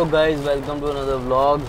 Hello guys welcome to another vlog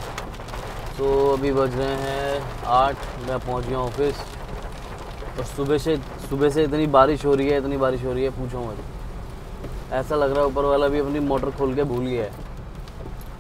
तो अभी बज रहे हैं आठ, मैं पहुँच गया ऑफ़िस। और सुबह से सुबह से इतनी बारिश हो रही है, इतनी बारिश हो रही है, पूछो मत। ऐसा लग रहा है ऊपर वाला भी अपनी मोटर खोल के भूल गया है।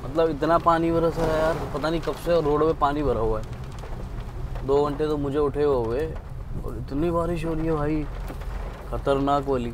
मतलब इतना पानी बरस रहा है यार, पता नहीं कब से रोड पे पानी भरा हुआ है। दो घंटे तो मुझे उठे हुए। और इतनी बारिश हो रही है भाई, खतरनाक वाली।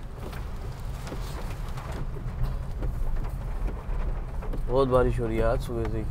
बहुत बारिश हो रही है आज सुबह से ही।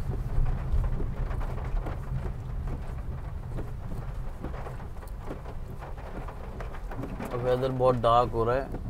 वेदर बहुत डार्क हो रहा है।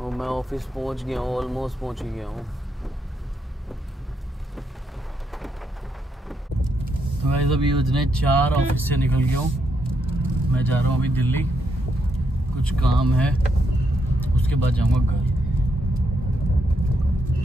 और मैं ऑफ़िस पहुँच गया हूँ ऑलमोस्ट पहुँच ही गया हूँ। तो मैं अभी बजने चार ऑफ़िस से निकल गया हूँ। मैं जा रहा हूँ अभी दिल्ली। कुछ काम है, उसके बाद जाऊँगा घर।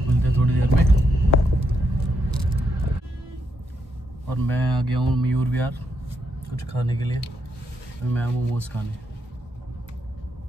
मिलते थोड़ी देर में। और मैं आ गया हूँ मयूर विहार, कुछ खाने के लिए। तो मैं मोमोज खाने।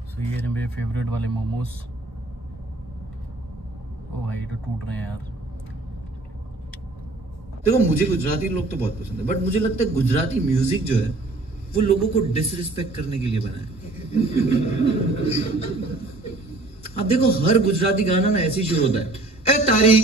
सो ये मेरे फेवरेट वाले मोमोज। ओ भाई तो टूट रहे हैं यार। देखो, मुझे गुजराती लोग तो बहुत पसंद है बट मुझे लगता है गुजराती म्यूज़िक जो है वो लोगों को डिसरिस्पेक्ट करने के लिए बना है अब देखो, हर गुजराती गाना ना ऐसे ही शुरू होता है। ए, तारी।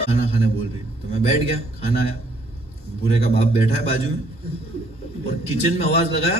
खाना खाने बोल रही तो मैं बैठ गया, खाना आया। बुरे का बाप बैठा है बाजू में और किचन में आवाज़ लगाया,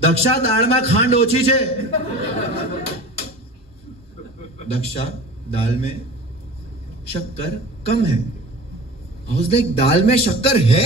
दक्षा, दाल में खांड ओछी छे। दक्षा, दाल में शक्कर कम है। Was like, दाल में शक्कर है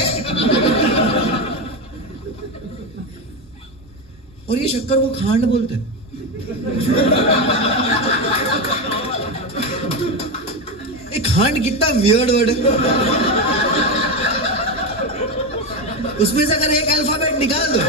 और ये शक्कर को खांड बोलते हैं। खांड कितना वियर्ड वर्ड है। उसमें से अगर एक अल्फ़ाबेट निकाल दो।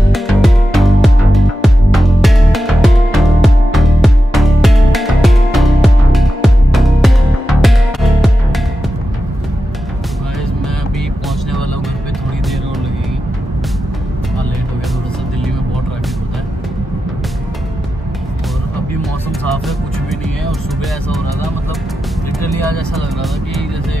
साफ़ है, कुछ भी नहीं है और सुबह ऐसा हो रहा था मतलब लिटरली आज ऐसा लग रहा था कि जैसे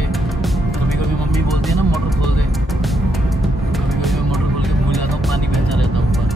कभी कभी मम्मी बोलती है ना मोटर खोल दे। कभी कभी मैं मोटर खोल के भूल जाता हूँ, पानी बहता रहता है ऊपर।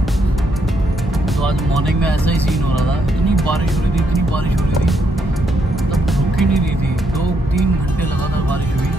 तो आज मॉर्निंग में ऐसा ही सीन हो रहा था, इतनी बारिश हो रही थी, इतनी बारिश हो रही थी। मतलब रुक ही नहीं रही थी। दो, तीन घंटे लगातार बारिश हुई।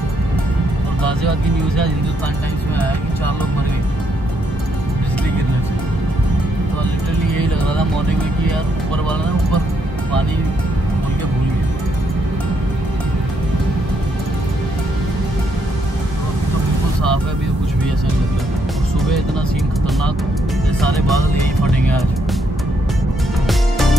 और गाजियाबाद की न्यूज़ है हिंदुस्तान टाइम्स में आया कि चार लोग मर गए बिजली गिरने से। तो लिटरली यही लग रहा था मॉर्निंग में कि यार ऊपर वाला ना, ऊपर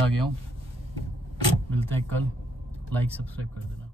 आ गया हूँ। मिलते हैं कल। लाइक सब्सक्राइब कर देना।